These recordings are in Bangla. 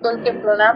সকলকে প্রণাম।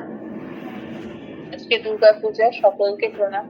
আজকে দুর্গা পূজা, সকলকে প্রণাম।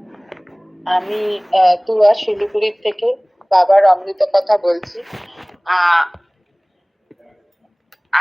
আমি তুয়া শিলিগুড়ির থেকে বাবার অমৃত কথা বলছি।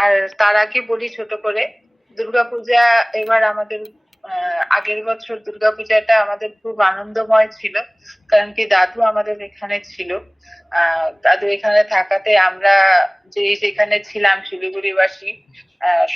আর তার আগে বলি ছোট করে দুর্গাপূজা এবার আমাদের আগের বছর দুর্গাপূজাটা আমাদের খুব আনন্দময় ছিল, কারণ কি দাদু আমাদের এখানে ছিল। দাদু এখানে থাকাতে আমরা যে যেখানে ছিলাম, শিলিগুড়িবাসী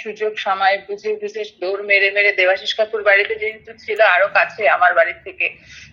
সুযোগ, সময় বুঝে বুঝে দৌড় মেরে মেরে দেবাশিস কাকুর বাড়িতে যেহেতু ছিল আরও কাছে আমার বাড়ির থেকে,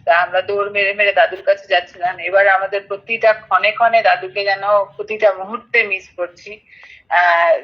তা আমরা দৌড় মেরে মেরে দাদুর কাছে যাচ্ছিলাম। এবার আমাদের প্রতিটা ক্ষণে ক্ষণে দাদুকে যেন প্রতিটা মুহূর্তে মিস করছি।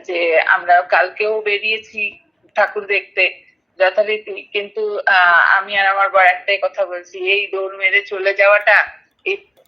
যে আমরা কালকেও বেরিয়েছি ঠাকুর দেখতে। যথারীতি। কিন্তু আমি আর আমার বর একটাই কথা বলছি, এই দৌড় মেরে চলে যাওয়াটা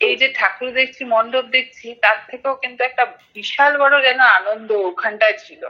এই যে ঠাকুর দেখছি, মণ্ডপ দেখছি, তার থেকেও কিন্তু একটা বিশাল বড় যেন আনন্দ ওখানটায় ছিল।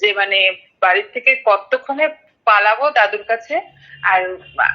যে মানে বাড়ির থেকে কতক্ষণে পালাবো দাদুর কাছে? আর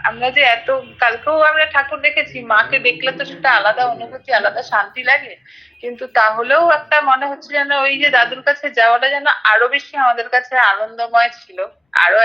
আমরা যে এত, কালকেও আমরা ঠাকুর দেখেছি, মাকে দেখলে তো সেটা আলাদা অনুভূতি, আলাদা শান্তি লাগে। কিন্তু তাহলেও একটা মনে হচ্ছে যেন ওই যে দাদুর কাছে যাওয়াটা যেন আরও বেশি আমাদের কাছে আনন্দময় ছিল। আরও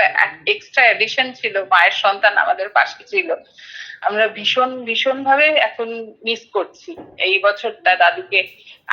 এক্সট্রা এডিশন ছিল, মায়ের সন্তান আমাদের পাশে ছিল। আমরা ভীষণ ভীষণ ভাবে এখন মিস করছি। এই বছরটা দাদুকে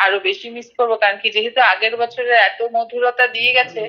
আরও বেশি মিস করব, কারণ কি যেহেতু আগের বছরে এত মধুরতা দিয়ে গেছে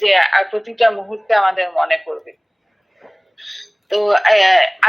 যে প্রতিটা মুহূর্তে আমাদের মনে পড়বে। তো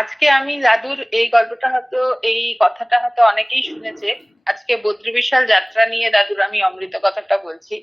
আজকে আমি দাদুর এই গল্পটা হয়তো, এই কথাটা হয়তো অনেকেই শুনেছে। আজকে বদ্রী বিশাল যাত্রা নিয়ে দাদুর আমি অমৃত কথাটা বলছি।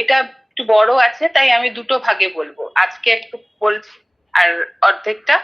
এটা একটু বড় আছে, তাই আমি দুটো ভাগে বলব। আজকে একটু বলছি, আর অর্ধেকটা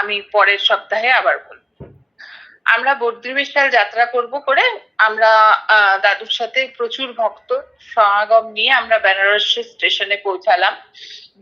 আমি পরের সপ্তাহে আবার বলব। আমরা বদ্রী বিশাল যাত্রা করব করে আমরা দাদুর সাথে প্রচুর ভক্ত সমাগম নিয়ে আমরা বেনারস স্টেশনে পৌঁছালাম।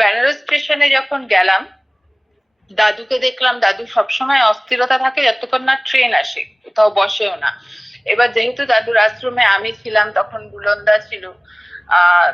বেনারস স্টেশনে যখন গেলাম দাদুকে দেখলাম, দাদু সবসময় অস্থিরতা থাকে, যতক্ষণ না ট্রেন আসে, কোথাও বসেও না। এবার যেহেতু দাদুর আশ্রমে আমি ছিলাম, তখন বুলন্দা ছিল।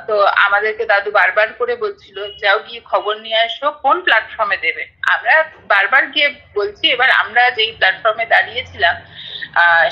তো আমাদেরকে দাদু বারবার করে বলছিল, যাও গিয়ে খবর নিয়ে আসো, কোন প্ল্যাটফর্মে দেবে? আমরা বারবার গিয়ে বলছি, এবার আমরা যেই প্ল্যাটফর্মে দাঁড়িয়েছিলাম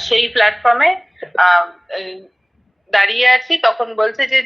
সেই প্ল্যাটফর্মে দাঁড়িয়ে আছি, তখন বলছে যে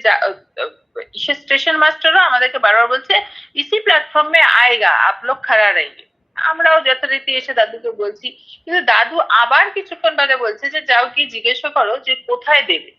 স্টেশন মাস্টারও আমাদেরকে বারবার বলছে, ইসি প্ল্যাটফর্মে আয়গা, আপ লোক খাড়া রয়েঙ্গে আমরাও যথারীতি এসে দাদুকে বলছি, কিন্তু দাদু আবার কিছুক্ষণ বাদে বলছে যে, যাও কি জিজ্ঞেস করো যে কোথায় দেবে?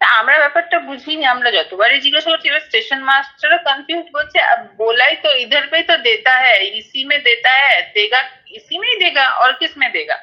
তা আমরা ব্যাপারটা বুঝিনি, আমরা যতবারই জিজ্ঞেস করছি, এবার স্টেশন মাস্টারও কনফিউজ বলছে বোলাই তো ইধার পেয়ে তো দেতা হ্যাঁ ইসি মে দেতা হ্যাঁ দেগা, ইসি মেই দেগা আর কিস মে দেগা?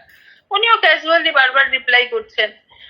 উনিও ক্যাজুয়ালি বারবার রিপ্লাই করছেন।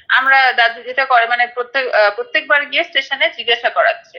আমরা দাদু যেটা করে মানে প্রত্যেক প্রত্যেকবার গিয়ে স্টেশনে জিজ্ঞাসা করাচ্ছে।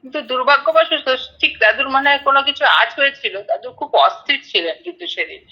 কিন্তু দুর্ভাগ্যবশত ঠিক দাদুর মনে হয় কোনো কিছু আজ হয়েছিল, দাদু খুব অস্থির ছিলেন কিন্তু সেদিন।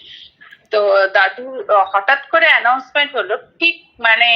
তো দাদু হঠাৎ করে অ্যানাউন্সমেন্ট হলো, ঠিক মানে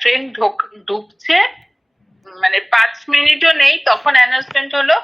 ট্রেন ঢোক, ঢুকছে মানে পাঁচ মিনিটও নেই, তখন অ্যানাউন্সমেন্ট হলো,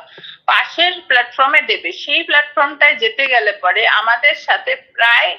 পাশের প্ল্যাটফর্মে দেবে। সেই প্ল্যাটফর্মটায় যেতে গেলে পরে আমাদের সাথে প্রায়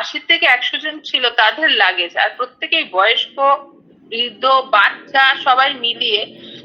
আশি থেকে একশো জন ছিল তাদের লাগেজ আর প্রত্যেকেই বয়স্ক, বৃদ্ধ, বাচ্চা সবাই মিলিয়ে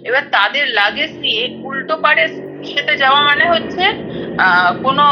এবার তাদের লাগেজ নিয়ে উল্টো পারে সেতে যাওয়া মানে হচ্ছে কোনো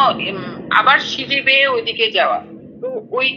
আবার সিঁড়ি বেয়ে ওইদিকে যাওয়া। তো ওই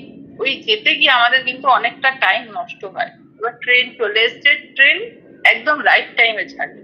ওই যেতে গিয়ে আমাদের কিন্তু অনেকটা টাইম নষ্ট হয়। এবার ট্রেন চলে এসছে ট্রেন একদম রাইট টাইমে ছাড়বে।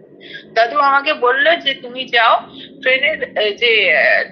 দাদু আমাকে বললো যে তুমি যাও ট্রেনের আহ, যে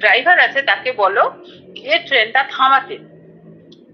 ড্রাইভার আছে তাকে বলো গিয়ে ট্রেনটা থামাতে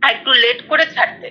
আর একটু লেট করে ছাড়তে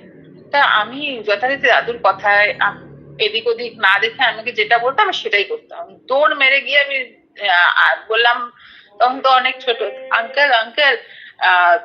তা আমি যথারীতি দাদুর কথায় আম- এদিক ওদিক না দেখে আমাকে যেটা বলতাম আমি সেটাই করতাম দৌড় মেরে গিয়ে আমি আহ, আর বললাম তখন তো অনেক ছোট अंकल अंकल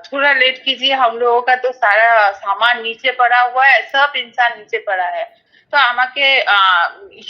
थोड़ा लेट कीजिए हम लोगों का तो सारा सामान नीचे पड़ा हुआ है सब इंसान नीचे पड़ा है তো আমাকে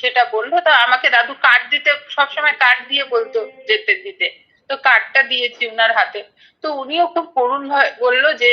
সেটা বলল, তো আমাকে দাদু কার্ড দিতে, সবসময় কার্ড দিয়ে বলতো যেতে, দিতে। তো কার্ডটা দিয়েছি উনার হাতে। তো উনিও খুব করুণ বলল যে,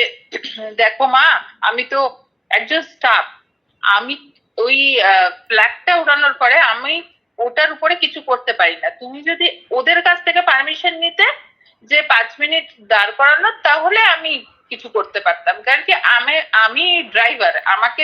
দেখো মা, আমি তো একজন স্টাফ আমি ওই ফ্ল্যাগটা উড়ানোর পরে আমি ওটার উপরে কিছু করতে পারি না। তুমি যদি ওদের কাছ থেকে পারমিশন নিতে, যে পাঁচ মিনিট দাঁড় করানো তাহলে আমি কিছু করতে পারতাম। কারণ কি, আমি আমি ড্রাইভার আমাকে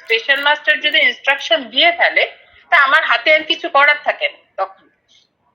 স্টেশন মাস্টার যদি ইনস্ট্রাকশন দিয়ে ফেলে, তা আমার হাতে আর কিছু করার থাকে না তখন।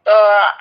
তো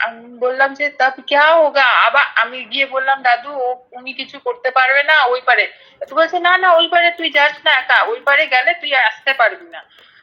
আমি বললাম যে, তা ক্যা হোগা আবার আমি গিয়ে বললাম, দাদু, ও, উনি কিছু করতে পারবে না ওই পারে। তো বলছে, না না, ওই পারে তুই যাস না একা। ওই পারে গেলে তুই আসতে পারবি না।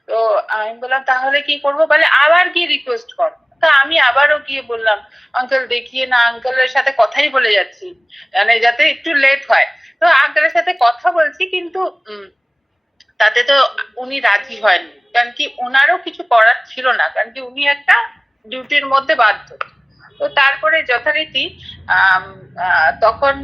তো আমি বললাম, তাহলে কি করব? বলে, আবার গিয়ে রিকোয়েস্ট কর। তা আমি আবারও গিয়ে বললাম আঙ্কেল দেখিয়ে না আঙ্কেলের সাথে কথাই বলে যাচ্ছি। মানে যাতে একটু লেট হয়। তো আঙ্কেলের সাথে কথা বলছি, কিন্তু তাতে তো উনি রাজি হয়নি। কারণ কি ওনারও কিছু করার ছিল না, কারণ কি উনি একটা ডিউটির মধ্যে বাধ্য। তো তারপরে যথারীতি তখন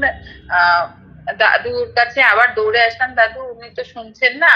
দাদুর কাছে আবার দৌড়ে আসলাম। দাদু, উনি তো শুনছেন না?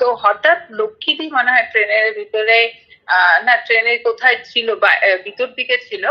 তো হঠাৎ লক্ষ্মীদি মনে হয় ট্রেনের ভিতরে না, ট্রেনের কোথায় ছিল ভিতর দিকে ছিল।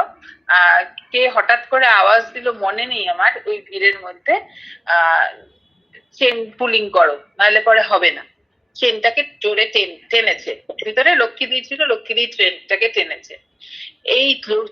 কে হঠাৎ করে আওয়াজ দিল মনে নেই আমার, ওই ভিড়ের মধ্যে। চেন পুলিং করো, নাহলে পরে হবে না। চেনটাকে জোরে টেন, টেনেছে। ভিতরে লক্ষ্মী দিয়েছিল, লক্ষ্মী দিয়ে ট্রেনটাকে টেনেছে। এই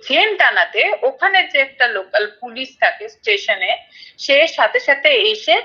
চেন টানাতে ওখানে যে একটা লোকাল পুলিশ থাকে স্টেশনে সে সাথে সাথে এসে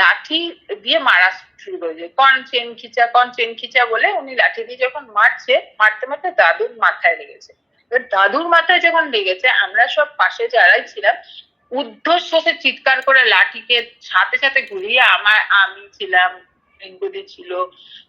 লাঠি দিয়ে মারা শুরু করেছে কন চেন খিচা, কন চেন খিচা বলে উনি লাঠি দিয়ে যখন মারছে, মারতে মারতে দাদুর মাথায় লেগেছে। দাদুর মাথায় যখন লেগেছে, আমরা সব পাশে যারাই ছিলাম ঊর্ধ্বশ্বাসে চিৎকার করে লাঠিকে সাথে সাথে ঘুরিয়ে আমার আমি ছিলাম রিঙ্কুদি ছিল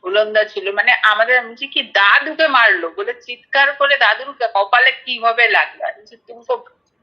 উলন্দা ছিল মানে আমাদের আমি কি দাদুকে মারলো বলে চিৎকার করে দাদুর কপালে কীভাবে লাগল? তুমকো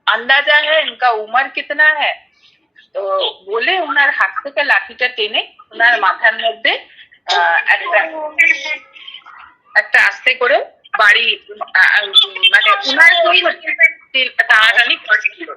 আন্দাজা হ্যাঁ ইনকা উমর কিতনা হ্যাঁ? তো বলে ওনার হাত থেকে লাঠিটা টেনে ওনার মাথার মধ্যে আহ, একটা একটা আস্তে করে বাড়ি মানে ওনার টানাটানি করছিল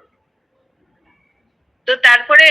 তো তারপরে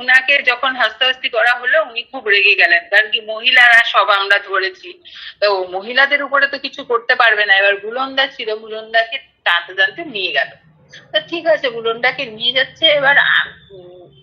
উনাকে যখন হাস্তাহাস্তি করা হলো, উনি খুব রেগে গেলেন। কারণ কি, মহিলারা সব আমরা ধরেছি। তো মহিলাদের উপরে তো কিছু করতে পারবে না। এবার বুলন্দা ছিল বুলন্দাকে টানতে টানতে নিয়ে গেল। তো ঠিক আছে বুলন্দাকে নিয়ে যাচ্ছে। এবার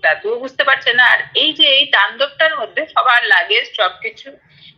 দাদুও বুঝতে পারছে না। আর এই যে এই তাণ্ডবটার মধ্যে সবার লাগেজ সবকিছু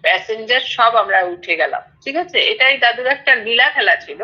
প্যাসেঞ্জার সব আমরা উঠে গেলাম ঠিক আছে? এটাই দাদুর একটা লীলা খেলা ছিল।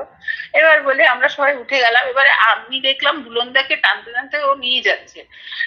এবার বলে আমরা সবাই উঠে গেলাম। এবারে আমি দেখলাম বুলন্দাকে টানতে টানতে ও নিয়ে যাচ্ছে।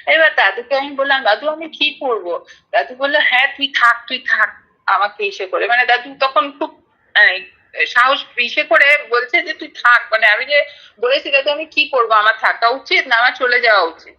এবার দাদুকে আমি বললাম দাদু আমি কি করব? দাদু বলল হ্যাঁ তুই থাক তুই থাক। আমাকে ইসে করে মানে দাদু তখন খুব আহ, সাহস ইসে করে বলছে যে তুই থাক। মানে আমি যে বলেছি দাদু আমি কি করব? আমার থাকা উচিত না আমার চলে যাওয়া উচিত?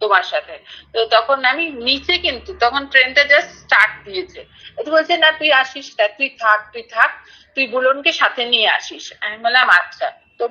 তোমার সাথে। তো তখন আমি নিচে কিন্তু, তখন ট্রেনটা জাস্ট স্টার্ট দিয়েছে। তো বলছে, না, তুই আসিস না, তুই থাক তুই থাক, তুই বুলনকে সাথে নিয়ে আসিস। আমি বললাম আচ্ছা। তো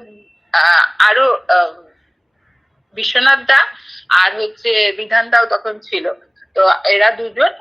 আরও বিশ্বনাথ দা আর হচ্ছে বিধান দাও তখন ছিল। তো এরা দুজন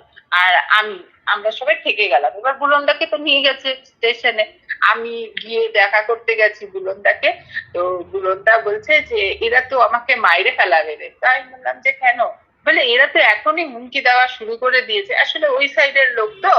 আর আমি। আমরা সবাই থেকে গেলাম। এবার বুলন্দাকে তো নিয়ে গেছে স্টেশনে আমি গিয়ে দেখা করতে গেছি বুলন্দাকে। তো বুলন্দা বলছে যে, এরা তো আমাকে মাইরে ফেলাবে রে। তাই বললাম যে, কেন? বলে এরা তো এখনই হুমকি দেওয়া শুরু করে দিয়েছে। আসলে ওই সাইডের লোক তো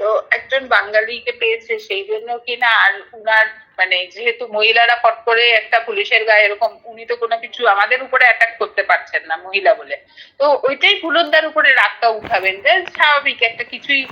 তো একজন বাঙালিকে পেয়েছে সেই জন্য কিনা আর উনার মানে যেহেতু মহিলারা ফট করে একটা পুলিশের গায়ে এরকম, উনি তো কোনো কিছু আমাদের উপরে অ্যাটাক করতে পারছেন না মহিলা বলে। তো ওইটাই বুলন্দার উপরে রাগটা উঠাবেন যে স্বাভাবিক, একটা কিছুই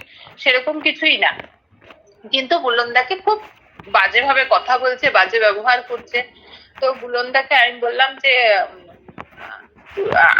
সেরকম কিছুই না। কিন্তু বুলন্দাকে খুব বাজেভাবে কথা বলছে, বাজে ব্যবহার করছে। তো বুলন্দাকে আমি বললাম যে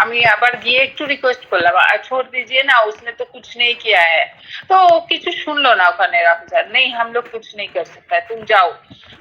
আমি আবার গিয়ে একটু রিকোয়েস্ট করলাম আর ছোড় দিজিয়ে না उसने तो कुछ नहीं किया है তো ও কিছু শুনলো না ওখানে অফিসার नहीं हम लोग कुछ नहीं कर सकता है तुम जाओ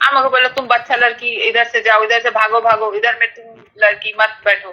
আমাকে বললো तुम बच्चा लड़की इधर से जाओ इधर से भागो भागो इधर में तुम लड़की मत बैठो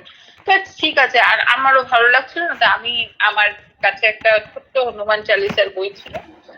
তো ঠিক আছে আর আমারও ভালো লাগছিল না তো আমি আমার কাছে একটা ছোট্ট হনুমান চালিসার বই ছিল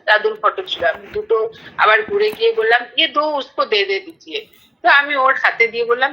দাদুর ফটো ছিল আমি দুটো আবার ঘুরে গিয়ে বললাম ইয়ে দো উসকো দে দে দিজিয়ে তো আমি ওর হাতে দিয়ে বললাম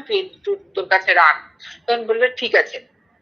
তোর কাছে রাখ। তখন বলল, ঠিক আছে।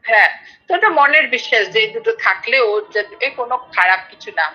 হ্যাঁ তো ওটা মনের বিশ্বাস যে দুটো থাকলে ওর যাতে কোনো খারাপ কিছু না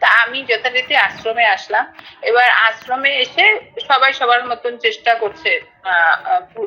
তা আমি যথারীতি আশ্রমে আসলাম। এবার আশ্রমে এসে সবাই সবার মতন চেষ্টা করছে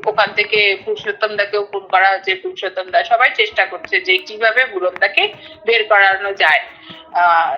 ওখান থেকে পুরুষোত্তম দাকেও ফোন করা হচ্ছে পুরুষোত্তম দা সবাই চেষ্টা করছে যে কীভাবে বুড়নদাকে বের করানো যায়।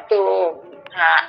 তো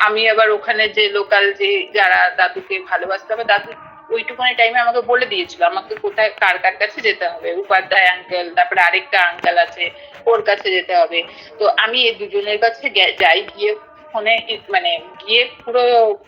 আমি আবার ওখানে যে লোকাল যে যারা দাদুকে ভালোবাসতে হবে দাদু ওইটুকুনি টাইমে আমাকে বলে দিয়েছিল, আমাকে কোথায়, কার কার কাছে যেতে হবে? উপাধ্যায় আঙ্কেল তারপরে আরেকটা আঙ্কেল আছে, ওর কাছে যেতে হবে। তো আমি এই দুজনের কাছে যাই, গিয়ে ফোনে মানে গিয়ে পুরো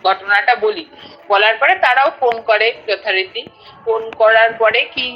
ঘটনাটা বলি। বলার পরে তারাও ফোন করে যথারীতি। ফোন করার পরে কি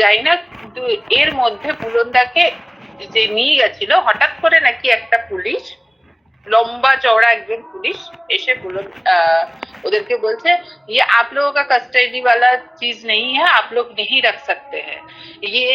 যাই না এর মধ্যে বুলন্দাকে যে নিয়ে গেছিল, হঠাৎ করে নাকি একটা পুলিশ লম্বা চওড়া একজন পুলিশ এসে বুলন আহ, ওদেরকে বলছে ये आप लोगों का कस्टडी वाला चीज नहीं है आप लोग नहीं रख सकते हैं ये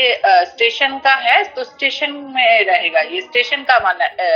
स्टेशन का है तो स्टेशन में रहेगा ये स्टेशन का माना अ,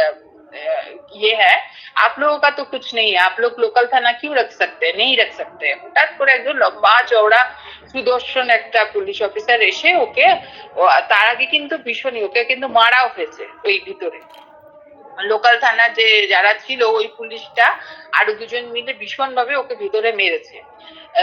ये है आप लोगों का तो कुछ नहीं है आप लोग लोकल थाना क्यों रख सकते हैं नहीं रख सकते হঠাৎ করে একজন লম্বা চওড়া সুদর্শন একটা পুলিশ অফিসার এসে ওকে ও- তার আগে কিন্তু ভীষণই ওকে কিন্তু মারাও হয়েছে ওই ভিতরে লোকাল থানা যে যারা ছিল ওই পুলিশটা আরো দুজন মিলে ভীষণ ভাবে ওকে ভিতরে মেরেছে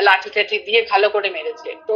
লাঠি টাঠি দিয়ে ভালো করে মেরেছে তো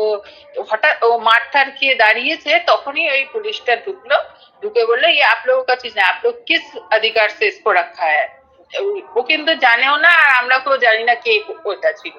তো হঠাৎ ও মাঠ ঠার খেয়ে দাঁড়িয়েছে তখনই ওই পুলিশটা ঢুকলো ঢুকে বললো ये आप लोगों का चीज है आप लोग किस अधिकार से इसको रखा है ও- ও কিন্তু জানেও না আর আমরা কেউ জানি না কে ওটা ছিল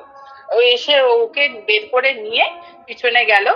ও এসে ওকে বের করে নিয়ে পিছনে গেল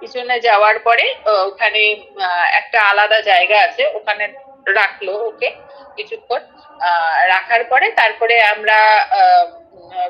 পিছনে যাওয়ার পরে আহ, ওখানে আহ, একটা আলাদা জায়গা আছে ওখানে রাখল ওকে কিছুক্ষণ রাখার পরে তারপরে আমরা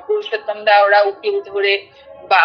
পুরুষোত্তম দা ওরা উকিল ধরে বা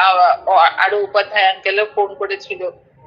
আরও উপাধ্যায় আঙ্কেলও ফোন করেছিল।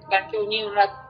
কারণ কি উনি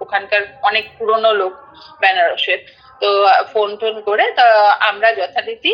ওখানকার অনেক পুরনো লোক, বেনারসের। তো ফোন টোন করে আমরা যথারীতি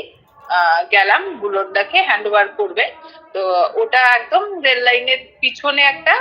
গেলাম, বুলন্দাকে হ্যান্ড ওভার করবে। তো ওটা একদম রেল লাইনের পিছনে একটা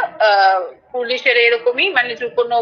পুলিশের এরকমই মানে যে কোনো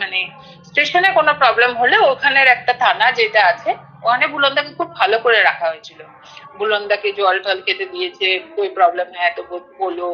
মানে স্টেশনে কোনো প্রবলেম হলে ওখানের একটা থানা যেটা আছে, ওখানে বুলন্দাকে খুব ভালো করে রাখা হয়েছিল। বুলন্দাকে জল টল খেতে দিয়েছে, কোই প্রবলেম হ্যাঁ তো বলো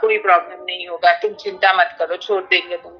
কোই প্রবলেম নেই হোগা তুমি চিন্তা মত করো ছোট দেখলে তুমি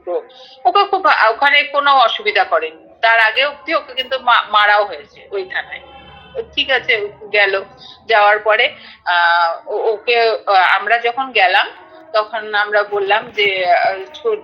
ওকে খুব, ওখানে কোনো অসুবিধা করেনি। তার আগে অব্দি ওকে কিন্তু মারাও হয়েছে ওই থানায়। ঠিক আছে গেল। যাওয়ার পরে আহ ওকে আমরা যখন গেলাম তখন আমরা বললাম যে আহ, ছোট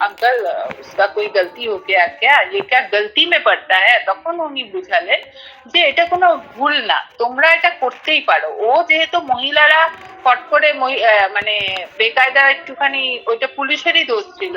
আঙ্কল उसका कोई गलती हो गया क्या ये क्या गलती में पड़ता है তখন উনি বুঝালেন যে এটা কোনো ভুল না তোমরা এটা করতেই পারো ও যেহেতু মহিলারা ফট করে মহি- আহ, মানে বেকায়দা একটুখানি ওইটা পুলিশেরই দোষ ছিল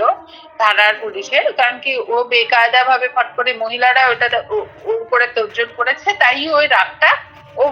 থানার পুলিশের কারণ কি ও বেকায়দা ভাবে ফট করে মহিলারা ওটা ও- ওর উপরে তর্জন করেছে তাই ওই রাগটা ও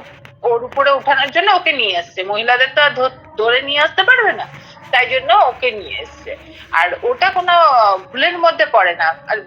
ওর উপরে উঠানোর জন্য ওকে নিয়ে এসছে মহিলাদের তো আর ধর- ধরে নিয়ে আসতে পারবে না তাই জন্য ওকে নিয়ে এসছে। আর ওটা কোনো ভুলের মধ্যে পড়ে না। আর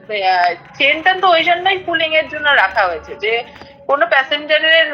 চেনটা তো ওই জন্যই পুলিং এর জন্য রাখা হয়েছে যে, কোনো প্যাসেঞ্জারের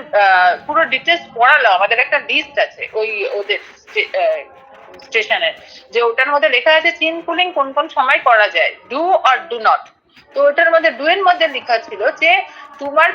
পুরো ডিটেলস পড়ালো। আমাদের একটা লিস্ট আছে ওই ওদের স্টেশনের। যে ওটার মধ্যে লেখা আছে চেন পুলিং কোন কোন সময় করা যায়। ডু অর ডু নট তো ওটার মধ্যে ডু এর মধ্যে লেখা ছিল যে, তোমার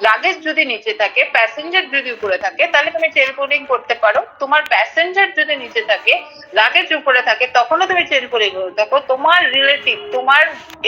লাগেজ যদি নিচে থাকে প্যাসেঞ্জার যদি উপরে থাকে, তাহলে তুমি চেন পুলিং করতে পারো। তোমার প্যাসেঞ্জার যদি নিচে থাকে লাগেজ উপরে থাকে, তখনও তুমি চেন পুলিং করতে থাকো তোমার রিলেটিভ তোমার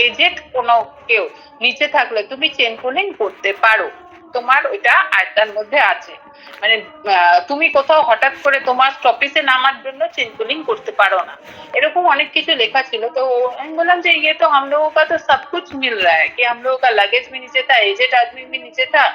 এজেড কোনো কেউ নিচে থাকলে তুমি চেন পুলিং করতে পারো। তোমার ওইটা আয়তার মধ্যে আছে মানে আহ, তুমি কোথাও হঠাৎ করে তোমার স্টপেজে নামার জন্য চেন পুলিং করতে পারো না এরকম অনেক কিছু লেখা ছিল তো আমি বললাম যে ये तो हम लोगों का तो सब कुछ मिल रहा है कि हम लोगों का लगेज भी नीचे था एजेड आदमी भी नीचे था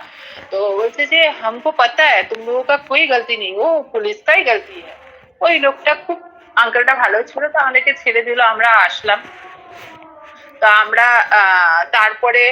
तो বলছে যে हमको पता है तुम लोगों का कोई गलती नहीं वो पुलिस का ही गलती है ওই লোকটা খুব আঙ্কেলটা ভালো ছিল তো আমাদেরকে ছেড়ে দিল আমরা আসলাম তা আমরা তারপরে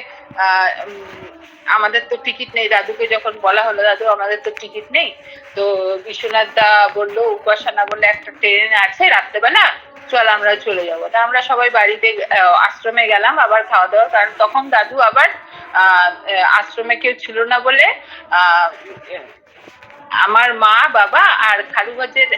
আমাদের তো টিকিট নেই। দাদুকে যখন বলা হলো, দাদু, আমাদের তো টিকিট নেই। তো বিশ্বনাথ দা বলল, উপাসনা বললে, একটা ট্রেন আছে রাত্রেবেলা, চল আমরা চলে যাব। তা আমরা সবাই বাড়িতে আশ্রমে গেলাম আবার খাওয়া দাওয়া, কারণ তখন দাদু আবার আশ্রমে কেউ ছিল না বলে আমার মা, বাবা আর খারুবাজের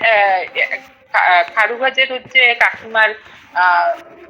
খারুবাজের হচ্ছে কাকিমার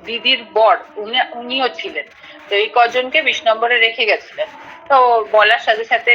দিদির বর উনি উনিও ছিলেন। তো এই কজনকে বিশ নম্বরে রেখে গেছিলেন। তো বলার সাথে সাথে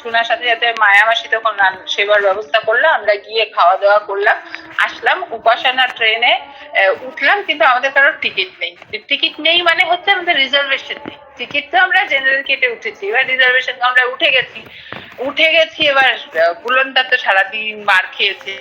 শোনার সাথে সাথে মায়ামাসি তখন সেবার ব্যবস্থা করল আমরা গিয়ে খাওয়া দাওয়া করলাম আসলাম উপাসনা ট্রেনে উঠলাম কিন্তু আমাদের কারোর টিকিট নেই। টিকিট নেই মানে হচ্ছে আমাদের রিজার্ভেশন নেই। টিকিট তো আমরা জেনারেল কেটে উঠেছি এবার রিজার্ভেশন আমরা উঠে গেছি। উঠে গেছি এবার আহ, বুলন্দা তো সারাদিন মার খেয়েছে।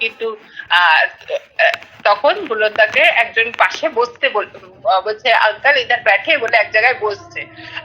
কিন্তু তখন বুলন্দাকে একজন পাশে বসতে বল বলছে, আঙ্কাল ইধার ব্যাঠে বলে এক জায়গায় বসছে।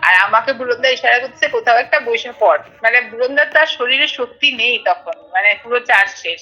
আর আমাকে বুলন্দা ইশারা করছে, কোথাও একটা বসে পড়। মানে বুলন্দার তার শরীরে শক্তি নেই তখন মানে পুরো চার্জ শেষ।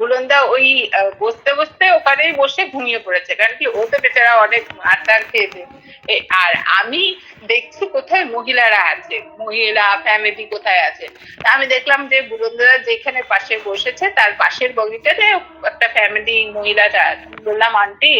বুলন্দা ওই আহ, বসতে বসতে ওখানেই বসে ঘুমিয়ে পড়েছে কারণ কি ও তো বেচারা অনেক আটার খেয়েছে এ, আর আমি দেখছি কোথায় মহিলারা আছে মহিলা ফ্যামিলি কোথায় আছে তা আমি দেখলাম যে বুলন্দরা যেখানে পাশে বসেছে তার পাশের বগিটাতে একটা फैमिली महिला था बोललाम आंटी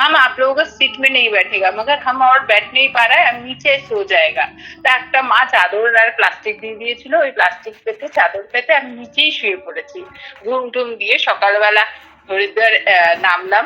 हम आप लोगों को सीट में नहीं बैठेगा मगर हम और बैठ नहीं पा रहा है हम नीचे सो जाएगा তা একটা মা চাদর আর প্লাস্টিক দিয়ে দিয়েছিল ওই প্লাস্টিক পেতে চাদর পেতে আমি নিচেই শুয়ে পড়েছি ঘুম টুম দিয়ে সকালবেলা হরিদ্বার নামলাম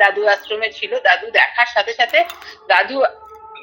দাদু আশ্রমে ছিল। দাদু দেখার সাথে সাথে দাদু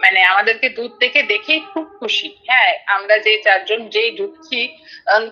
মানে আমাদেরকে দূর থেকে দেখেই খুব খুশি। হ্যাঁ আমরা যে চারজন যেই ঢুকছি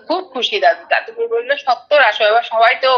খুব খুশি দাদু। দাদুকে বলল, সত্তর, আসো। এবার সবাই তো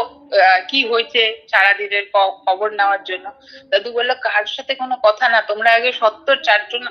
কি হয়েছে সারাদিনের খবর নেওয়ার জন্য? দাদু বলল কার সাথে কোনো কথা না। তোমরা আগে সত্তর চারজন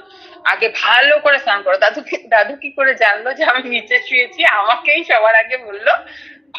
আগে ভালো করে স্নান করো। দাদুকে, দাদু কি করে জানলো যে আমি নিচে শুয়েছি? আমাকেই সবার আগে বলল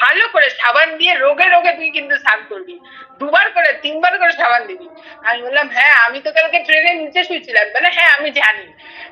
ভালো করে সাবান দিয়ে রোগে রোগে তুই কিন্তু স্নান করবি। দুবার করে, তিনবার করে সাবান দিবি। আমি বললাম হ্যাঁ আমি তো কালকে ট্রেনের নিচে শুয়েছিলাম। বলে হ্যাঁ আমি জানি।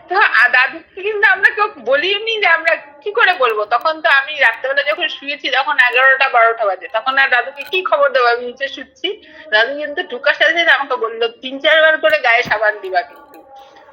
তো দাদুকে কিন্তু আমরা কেউ বলিনি যে আমরা কি করে বলব। তখন তো আমি রাত্রেবেলা যখন শুয়েছি, তখন এগারোটা, বারোটা বাজে। তখন আর দাদুকে কি খবর দেবো? আমি নিচে শুচ্ছি। দাদু কিন্তু ঢুকার সাথে সাথে আমাকে বলল, তিন, চারবার করে গায়ে সাবান দিবা কিন্তু।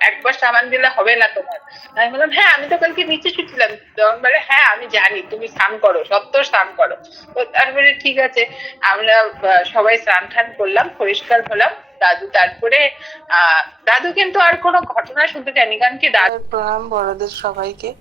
একবার সামান দিলে হবে না তোমার। আমি বললাম হ্যাঁ আমি তো কালকে নিচে শুচ্ছিলাম তখন বলে হ্যাঁ আমি জানি, তুমি স্নান করো সত্তর স্নান করো। তারপরে ঠিক আছে। আমরা সবাই স্নান টান করলাম, পরিষ্কার হলাম। দাদু তারপরে, আহ, দাদু কিন্তু আর কোনো ঘটনা শুনতে চায়নি, কারণ কি দাদু প্রণাম বড়দের সবাইকে।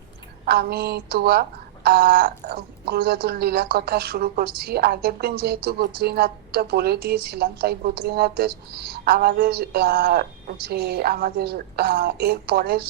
আমি তুয়া গুরুদাদুর লীলা কথা শুরু করছি। আগের দিন যেহেতু বদ্রীনাথটা বলে দিয়েছিলাম, তাই বদ্রীনাথের আমাদের যে আমাদের এর পরের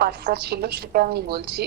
পার্টটা ছিল সেটা আমি বলছি।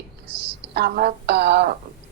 আমরা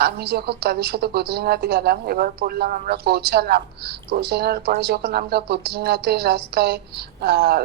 আমি যখন তাদের সাথে বদ্রীনাথ গেলাম, এবার পড়লাম আমরা পৌঁছালাম। পৌঁছানোর পরে যখন আমরা বদ্রীনাথের রাস্তায়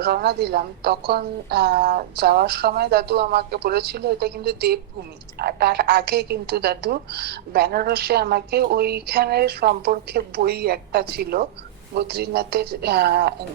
রওনা দিলাম, তখন যাওয়ার সময় দাদু আমাকে বলেছিল, এটা কিন্তু দেবভূমি। আর তার আগে কিন্তু দাদু, বেনারসে আমাকে ওইখানের সম্পর্কে বই একটা ছিল। বদ্রীনাথের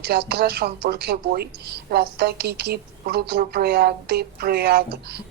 যাত্রা সম্পর্কে বই রাস্তায় কি কি রুদ্রপ্রয়াগ দেবপ্রয়াগ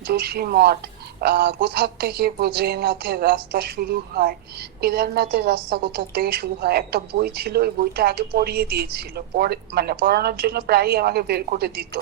যোশী মঠ আহ, কোথার থেকে বদ্রীনাথের রাস্তা শুরু হয় কেদারনাথের রাস্তা কোথার থেকে শুরু হয় একটা বই ছিল ওই বইটা আগে পড়িয়ে দিয়েছিল পড়ে মানে পড়ানোর জন্য প্রায়ই আমাকে বের করে দিত।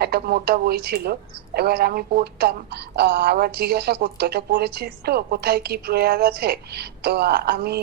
একটা মোটা বই ছিল। এবার আমি পড়তাম আবার জিজ্ঞাসা করতো, এটা পড়েছিস তো? কোথায় কি প্রয়াগ আছে? তো আমি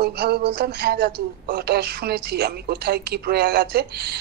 ওইভাবে বলতাম হ্যাঁ দাদু, ওটা শুনেছি, আমি কোথায় কি প্রয়াগ আছে?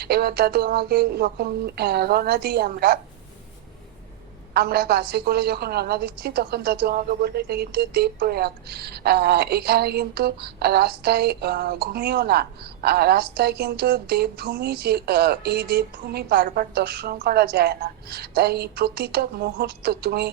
এবার দাদু আমাকে যখন রওনা দিই আমরা আমরা বাসে করে যখন রওনা দিচ্ছি, তখন দাদু আমাকে বলল, এটা কিন্তু দেবপ্রয়াগ। এখানে কিন্তু রাস্তায় ঘুমিও না। রাস্তায় কিন্তু দেবভূমি যে এই দেবভূমি বারবার দর্শন করা যায় না। তাই প্রতিটা মুহূর্ত তুমি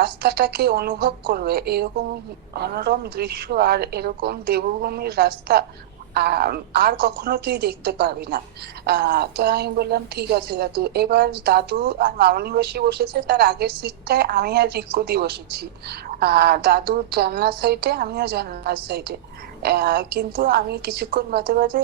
রাস্তাটাকে অনুভব করবে। এরকম মনোরম দৃশ্য আর এরকম দেবভূমির রাস্তা আর কখনো তুই দেখতে পাবি না। তো আমি বললাম, ঠিক আছে, দাদু। এবার দাদু আর মামনি বসে বসেছে, তার আগের সিটটায় আমি আর রিকুদি বসেছি। দাদুর জানলার সাইডে আমিও জানলার সাইডে কিন্তু আমি কিছুক্ষণ বাদে বাদে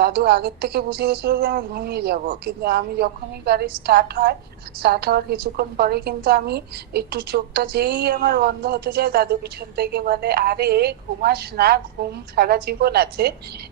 দাদু আগের থেকে বুঝে গেছিল যে আমি ঘুমিয়ে যাব। কিন্তু আমি যখনই গাড়ি স্টার্ট হয় স্টার্ট হওয়ার কিছুক্ষণ পরে কিন্তু আমি একটু চোখটা যেই আমার বন্ধ হতে যায়, দাদু পিছন থেকে বলে, আরে, ঘুমাস না, ঘুম সারা জীবন আছে।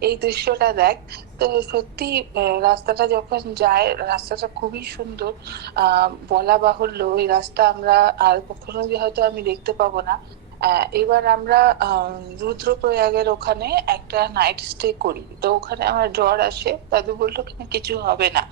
এই দৃশ্যটা দেখ। তো সত্যি রাস্তাটা যখন যায়, রাস্তাটা খুবই সুন্দর। বলা বাহুল্য ওই রাস্তা আমরা আর কখনো হয়তো আমি দেখতে পাবো না। এবার আমরা রুদ্রপ্রয়াগের ওখানে একটা নাইট স্টে করি। তো ওখানে আমার জ্বর আসে, দাদু বলল ওখানে কিছু হবে না।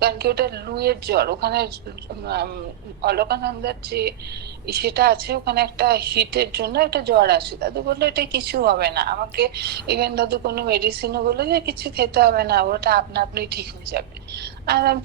কারণ কি ওটা লুয়ের জ্বর। ওখানে অলকানন্দার যে সেটা আছে, ওখানে একটা হিটের জন্য একটা জ্বর আসে। দাদু বলল, এটা কিছু হবে না। আমাকে ইভেন দাদু কোনো মেডিসিনও বলল যে, কিছু খেতে হবে না, ওটা আপনা আপনি ঠিক হয়ে যাবে।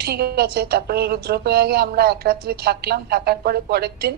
ঠিক আছে। তারপরে রুদ্রপ্রয়াগে আমরা এক রাত্রি থাকলাম। থাকার পরে পরের দিন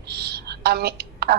আমি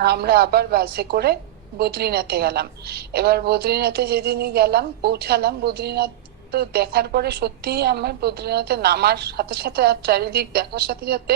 আমরা আবার বাসে করে বদ্রীনাথে গেলাম। এবার বদ্রীনাথে যেদিনই গেলাম, পৌঁছালাম, বদ্রীনাথ তো দেখার পরে সত্যিই আমার বদ্রীনাথে নামার সাথে সাথে আর চারিদিক দেখার সাথে সাথে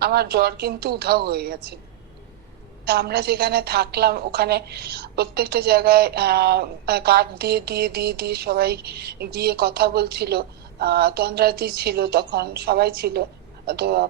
আমার জ্বর কিন্তু উধাও হয়ে গেছে। আমরা যেখানে থাকলাম, ওখানে প্রত্যেকটা জায়গায় কাঠ দিয়ে দিয়ে দিয়ে দিয়ে সবাই গিয়ে কথা বলছিল। আহ, তন্দ্রাদি ছিল তখন, সবাই ছিল।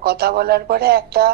কথা বলার পরে একটা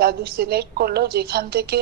দাদু সিলেক্ট করল, যেখান থেকে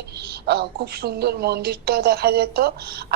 খুব সুন্দর মন্দিরটা দেখা যেত।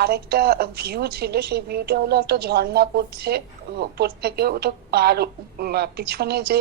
আর একটা ভিউ ছিল, সেই ভিউটা হলো একটা ঝর্ণা পড়ছে। উপর থেকে ওটা আর পিছনে যে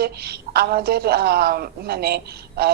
আমাদের মানে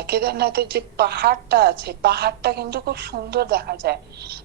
কেদারনাথের যে পাহাড়টা আছে, পাহাড়টা কিন্তু খুব সুন্দর দেখা যায়।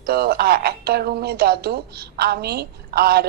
তো একটা রুমে দাদু, আমি আর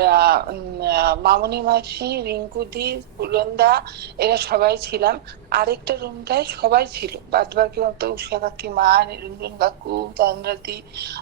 মামনি মাসি রিঙ্কুদি ফুলন্দা এরা সবাই ছিলাম। আরেকটা রুমটায় সবাই ছিল। বাদ বাকি মতো উষা কাকিমা নিরঞ্জন কাকু তন্দ্রাদি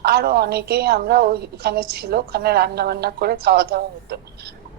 আরও অনেকেই আমরা ওই- ওখানে ছিল। ওখানে রান্না বান্না করে খাওয়া দাওয়া হতো।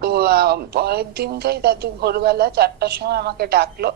তো পরের দিনকেই দাদু ভোরবেলা চারটার সময় আমাকে ডাকলো,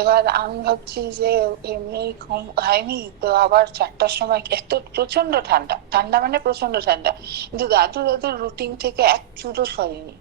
এবার আমি ভাবছি যে এমনি ঘুম হয়নি, তো আবার চারটার সময় এত প্রচণ্ড ঠান্ডা ঠান্ডা মানে প্রচণ্ড ঠান্ডা, কিন্তু দাদু, দাদুর রুটিন থেকে এক চুলো সরেনি।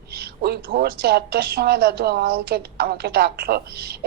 ওই ভোর চারটার সময় দাদু আমাকে আমাকে ডাকলো,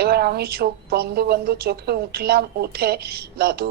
এবার আমি চোখ বন্ধ বন্ধ চোখে উঠলাম, উঠে দাদু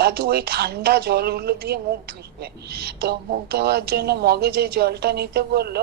দাদু ওই ঠান্ডা জলগুলো দিয়ে মুখ ধুবে তো মুখ ধোয়ার জন্য মগে যে জলটা নিতে বলল,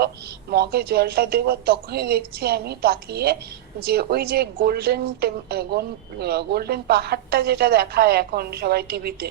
মগে জলটা দেবো, তখনই দেখছি আমি তাকিয়ে যে ওই যে গোল্ডেন গোল্ডেন পাহাড়টা যেটা দেখায় এখন সবাই টিভিতে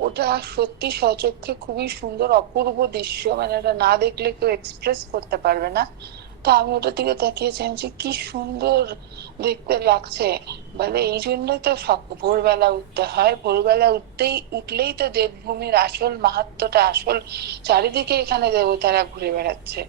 ওটা সত্যি সচক্ষে খুবই সুন্দর, অপূর্ব দৃশ্য। মানে ওটা না দেখলে কেউ এক্সপ্রেস করতে পারবে না। তো আমি ওটার দিকে তাকিয়েছিলাম যে কি সুন্দর দেখতে লাগছে। বলে এই জন্যই তো ভোরবেলা উঠতে হয়। ভোরবেলা উঠতেই, উঠলেই তো দেবভূমির আসল মাহাত্মটা, আসল চারিদিকে এখানে দেবতারা ঘুরে বেড়াচ্ছে।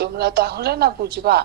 তোমরা তাহলে না বুঝবা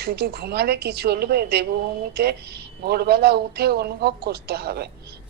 শুধু ঘুমালে কি চলবে? দেবভূমিতে ভোরবেলা উঠে অনুভব করতে হবে।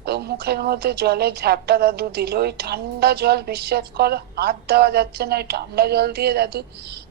তো মুখের মধ্যে জলের ঝাপটা দাদু দিল। ওই ঠান্ডা জল বিশ্বাস কর, হাত দেওয়া যাচ্ছে না ওই ঠান্ডা জল দিয়ে দাদু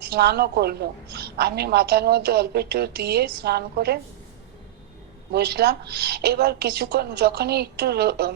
স্নানও করল। আমি মাথার মধ্যে অল্প একটু দিয়ে স্নান করে বসলাম এবার কিছুক্ষণ যখনই একটু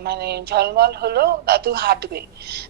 মানে ঝলমল হলো, দাদু হাঁটবে।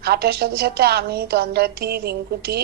হাঁটার সাথে সাথে আমি, তন্দ্রাদি রিঙ্কুদি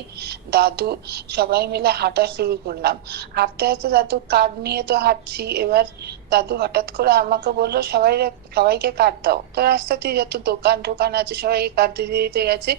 দাদু সবাই মিলে হাঁটা শুরু করলাম। হাঁটতে হাঁটতে দাদু কার্ড নিয়ে তো হাঁটছি। এবার দাদু হঠাৎ করে আমাকে বলল, সবাই সবাইকে কার্ড দাও। তো রাস্তাতেই যত দোকান টোকান আছে, সবাইকে কার্ড দিতে দিতে গেছে।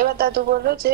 এবার দাদু বলল যে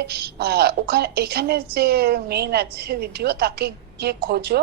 ওখানে, এখানে যে মেইন আছে ভিডিও তাকে গিয়ে খোঁজো,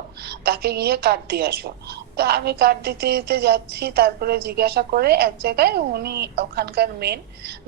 তাকে গিয়ে কার্ড দিয়ে আসো। তা আমি কার্ড দিতে দিতে যাচ্ছি, তারপরে জিজ্ঞাসা করে এক জায়গায় উনি ওখানকার মেন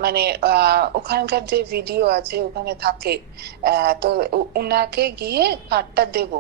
মানে ওখানকার যে ভিডিও আছে ওখানে থাকে। তো উনাকে গিয়ে কার্ডটা দেব।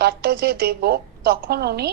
কার্ডটা যে দেব, তখন উনি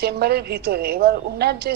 চেম্বারের ভিতরে। এবার উনার যে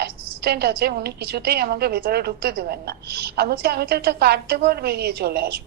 অ্যাসিস্ট্যান্ট আছে, উনি কিছুতেই আমাকে ভেতরে ঢুকতে দেবেন না। আমি বলছি, আমি তো একটা কার্ড দেবো আর বেরিয়ে চলে আসব।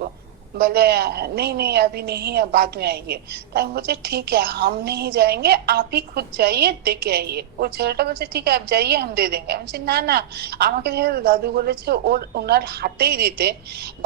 बोले नहीं नहीं अभी नहीं अब बाद में आएंगे तो আমি বলছি ঠিক है हम नहीं जाएंगे आप ही खुद जाइए दे के आइए ও ছেলেটা বলছে ঠিক আছে आप जाइए हम दे देंगे আমি বলছি না না আমাকে যেহেতু দাদু বলেছে ওর ওনার হাতেই দিতে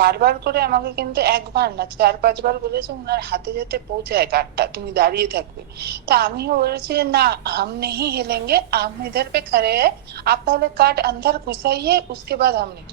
বারবার করে আমাকে কিন্তু একবার না চার পাঁচবার বলেছে ওনার হাতে যাতে পৌঁছায় কার্ডটা তুমি দাঁড়িয়ে থাকবে তা আমিও বলেছি যে, না हम नहीं हिलेंगे हम इधर पे खड़े हैं आप पहले कार्ड अंदर घुसाइए उसके बाद हम निकलेंगे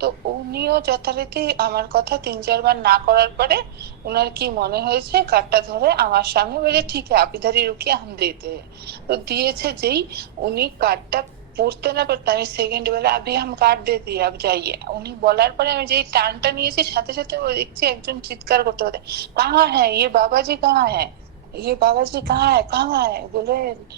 তো উনিও যথারীতি আমার কথা তিন চারবার না করার পরে উনার কি মনে হয়েছে কার্ডটা ধরে আমার সামনে বলে ঠিক আছে आप इधर ही रुकिए हम देते हैं তো দিয়েছে যেই উনি কার্ডটা পড়তে না পড়তে আমি সেকেন্ড বেলা আবি हम कार्ड दे दिए अब जाइए উনি বলার পরে আমি যেই টানটা নিয়েছি সাথে সাথে ও দেখছি একজন চিৎকার করতে করতে কাহা হ্যাঁ ये বাবাজি কাহা হ্যাঁ ये বাবাজি কাহা হ্যাঁ কাহা হ্যাঁ বলে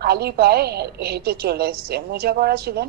খালি পায়ে হেঁটে চলে এসছে মোজা পরা ছিলেন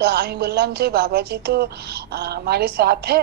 तो আমি বললাম যে बाबाजी तो आ, हमारे साथ है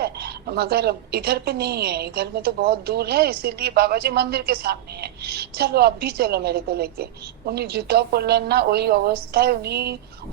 मगर इधर पे नहीं है इधर में तो बहुत दूर है इसीलिए बाबाजी मंदिर के सामने है चलो अब भी चलो मेरे को लेके উনি জুতাও পরলেন না ওই অবস্থায় উনি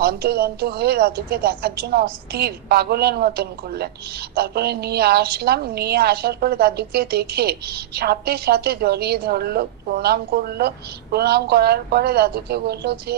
অন্তদন্ত হয়ে দাদুকে দেখার জন্য অস্থির পাগলের মতন করলেন তারপরে নিয়ে আসলাম নিয়ে আসার পরে দাদুকে দেখে সাথে সাথে জড়িয়ে ধরলো প্রণাম করলো প্রণাম করার পরে দাদুকে বললো যে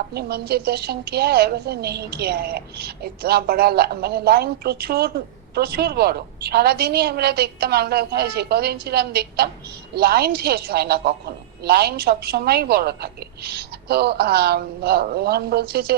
আপনি মন্দির দর্শন কিয়া है বলে नहीं किया है इतना बड़ा ला- মানে লাইন প্রচুর প্রচুর বড়। সারাদিনই আমরা দেখতাম, আমরা ওখানে যে কদিন ছিলাম দেখতাম লাইন শেষ হয় না কখনো। লাইন সবসময় বড় থাকে। তো রোহন বলছে যে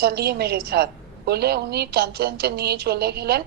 চালিয়ে মেরে সাথ বলে উনি টানতে টানতে নিয়ে চলে গেলেন।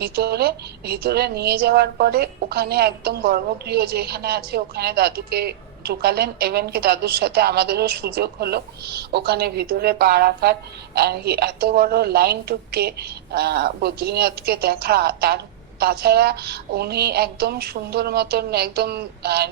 ভিতরে ভিতরে নিয়ে যাওয়ার পরে ওখানে একদম গর্ভগৃহ যেখানে আছে, ওখানে দাদুকে ঢুকালেন। এভেন কি দাদুর সাথে আমাদেরও সুযোগ হলো। ওখানে ভিতরে পা রাখার এত বড় লাইন টুককে বদ্রীনাথকে দেখা। তার, তাছাড়া উনি একদম সুন্দর মতন, একদম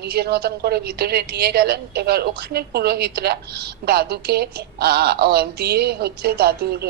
নিজের মতন করে ভিতরে নিয়ে গেলেন। এবার ওখানে পুরোহিতরা দাদুকে দিয়ে হচ্ছে দাদুর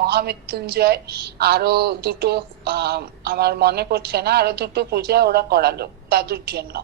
মহামৃত্যুঞ্জয় আরও দুটো আমার মনে পড়ছে না আরও দুটো পূজা ওরা করালো। দাদুর জন্য,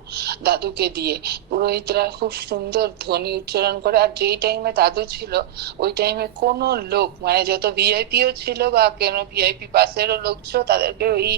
দাদুকে দিয়ে। পুরোহিতরা খুব সুন্দর ধ্বনি উচ্চারণ করে, আর যেই টাইমে দাদু ছিল, ওই টাইমে কোনো লোক মানে যত ভিআইপিও ছিল বা কেন ভিআইপি পাসেরও লোক ছিল, তাদেরকে ওই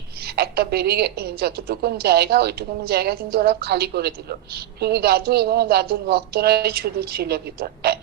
একটা বেরিয়ে যতটুকুন জায়গা ওইটুকুন জায়গা কিন্তু ওরা খালি করে দিল। শুধু দাদু এবং দাদুর ভক্তরাই শুধু ছিল ভিতরটায়,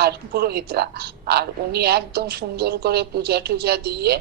আর পুরোহিতরা। আর উনি একদম সুন্দর করে পূজা টুজা দিয়ে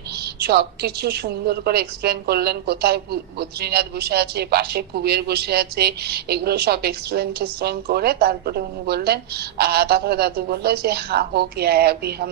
সবকিছু সুন্দর করে এক্সপ্লেন করলেন, কোথায় বদ্রীনাথ বসে আছে, পাশে কুবের বসে আছে এগুলো সব এক্সপ্লেন টেক্সপ্লেন করে তারপরে উনি বললেন আহ, তারপরে দাদু বললো যে হ্যাঁ হো গিয়া है अभी हम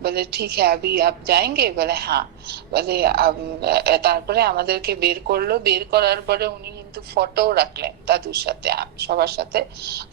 বলে ঠিক है अभी आप जाएंगे বলে হ্যাঁ বলে আম- আহ, তারপরে আমাদেরকে বের করলো বের করার পরে উনি কিন্তু ফটো রাখলেন দাদুর সাথে আ- সবার সাথে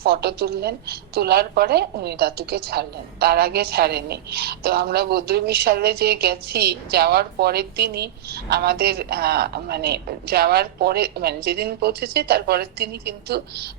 ফটো তুললেন তোলার পরে উনি দাদুকে ছাড়লেন তার আগে ছাড়েনি তো আমরা বৌদ্ধ বিশালে যে গেছি যাওয়ার পরের দিনই আমাদের আহ, মানে যাওয়ার পরে মানে যেদিন পৌঁছেছি তার পরের দিনই কিন্তু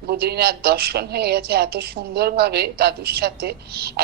বদ্রীনাথ দর্শন হয়ে গেছে এত সুন্দরভাবে দাদুর সাথে,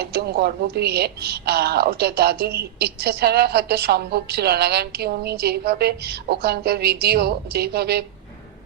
একদম গর্ভগৃহে। ওটা দাদুর ইচ্ছা ছাড়া হয়তো সম্ভব ছিল না, কারণ কি উনি যেইভাবে ওখানকার ভিডিও, যেইভাবে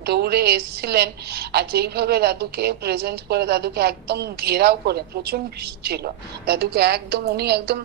দৌড়ে এসছিলেন আর যেইভাবে দাদুকে প্রেজেন্ট করে, দাদুকে একদম ঘেরাও করে, প্রচুর ছিল। দাদুকে একদম, উনি একদম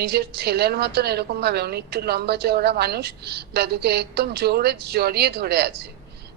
নিজের ছেলের মতন এরকম ভাবে উনি একটু লম্বা চওড়া মানুষ, দাদুকে একদম জোরে জড়িয়ে ধরে আছে।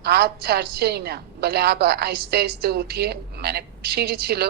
হাত ছাড়ছেই না। বলে, আবার আস্তে আস্তে উঠিয়ে মানে সিঁড়ি ছিল,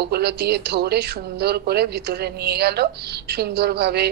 ওগুলো দিয়ে ধরে সুন্দর করে ভিতরে নিয়ে গেল। সুন্দরভাবে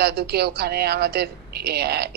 দাদুকে ওখানে আমাদের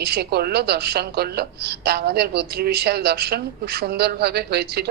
ইসে করল, দর্শন করল। তা আমাদের বদ্রী বিশাল দর্শন খুব সুন্দরভাবে হয়েছিল।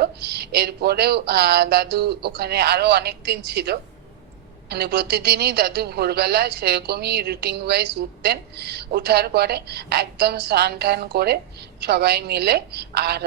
এরপরেও দাদু ওখানে আরও অনেক দিন ছিল। মানে প্রতিদিনই দাদু ভোরবেলা সেরকমই রুটিন ওয়াইজ উঠতেন। উঠার পরে একদম স্নান টান করে সবাই মিলে। আর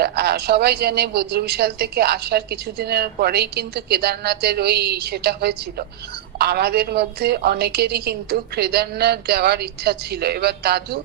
সবাই জানে বদ্র বিশাল থেকে আসার কিছুদিনের পরেই কিন্তু কেদারনাথের ওই সেটা হয়েছিল। আমাদের মধ্যে অনেকেরই কিন্তু কেদারনাথ যাওয়ার ইচ্ছা ছিল। এবার দাদু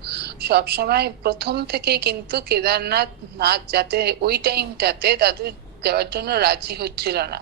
সবসময় প্রথম থেকে কিন্তু কেদারনাথ নাথ যাতে ওই টাইমটাতে দাদু যাওয়ার জন্য রাজি হচ্ছিল না।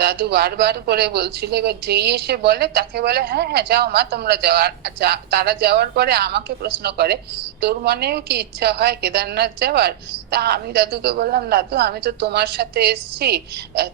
দাদু বারবার করে বলছিল, এবার যেই এসে বলে, তাকে বলে হ্যাঁ হ্যাঁ যাও মা, তোমরা যাও। আর তারা যাওয়ার পরে আমাকে প্রশ্ন করে, তোর মনেও কি ইচ্ছা হয় কেদারনাথ যাওয়ার? তা আমি দাদুকে বললাম, দাদু, আমি তো তোমার সাথে এসেছি।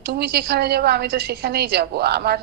তুমি যেখানে যাব, আমি তো সেখানেই যাব। আমার,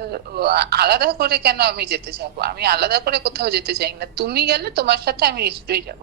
আলাদা করে কেন আমি যেতে যাব? আমি আলাদা করে কোথাও যেতে চাই না। তুমি গেলে তোমার সাথে আমি নিশ্চয়ই যাব।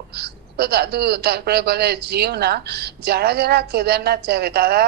তো দাদু, তারপরে বলে যেও না, যারা যারা কেদারনাথ যাবে, তারা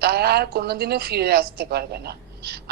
তারা আর কোনোদিনও ফিরে আসতে পারবে না।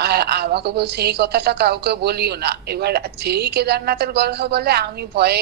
আর আমাকে বলছে, এই কথাটা কাউকে বলিও না। এবার যেই কেদারনাথের গল্প বলে, আমি ভয়ে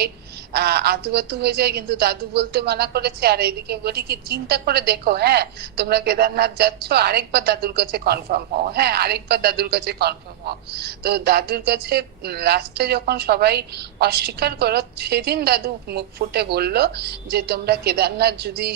আতুবাতু হয়ে যায়, কিন্তু দাদু বলতে মানা করেছে, আর এদিকে বলি কি চিন্তা করে দেখো হ্যাঁ? তোমরা কেদারনাথ যাচ্ছ, আরেকবার দাদুর কাছে কনফার্ম হও হ্যাঁ? আরেকবার দাদুর কাছে কনফার্ম হও। তো দাদুর কাছে লাস্টে যখন সবাই অস্বীকার করো, সেদিন দাদু মুখ ফুটে বলল যে, তোমরা কেদারনাথ যদি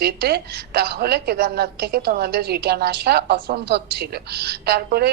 যেতে, তাহলে কেদারনাথ থেকে তোমাদের রিটার্ন আসা অসম্ভব ছিল। তারপরে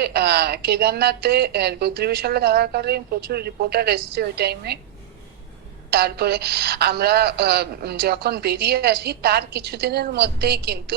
কেদারনাথে বদ্রী বিশালে থাকাকালীন প্রচুর রিপোর্টার এসছে ওই টাইমে তারপরে আমরা যখন বেরিয়ে আসি, তার কিছুদিনের মধ্যেই কিন্তু,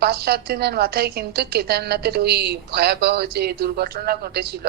পাঁচ সাত দিনের মাথায় কিন্তু কেদারনাথের ওই ভয়াবহ যে দুর্ঘটনা ঘটেছিল,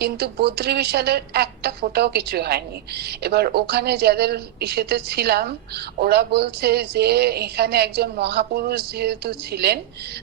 কিন্তু বদ্রী বিশালের একটা ফোটাও কিছু হয়নি। এবার ওখানে যাদের ইসেতে ছিলাম, ওরা বলছে যে এখানে একজন মহাপুরুষ যেহেতু ছিলেন,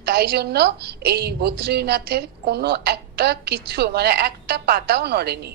তাই জন্য এই বদ্রীনাথের কোনো একটা কিছু মানে একটা পাতাও নড়েনি।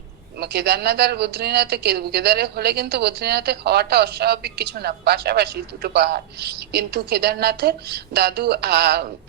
কেদারনাথ আর বদ্রীনাথে কেদারে হলে কিন্তু বদ্রীনাথে হওয়াটা অস্বাভাবিক কিছু না, পাশাপাশি দুটো পাহাড়। কিন্তু কেদারনাথে দাদু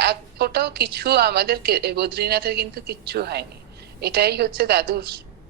এক ফোটাও কিছু আমাদের বদ্রীনাথে কিন্তু কিচ্ছু হয়নি। এটাই হচ্ছে দাদুর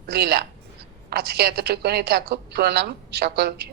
লীলা। আজকে এতটুকুনি থাকুক। প্রণাম সকলকে।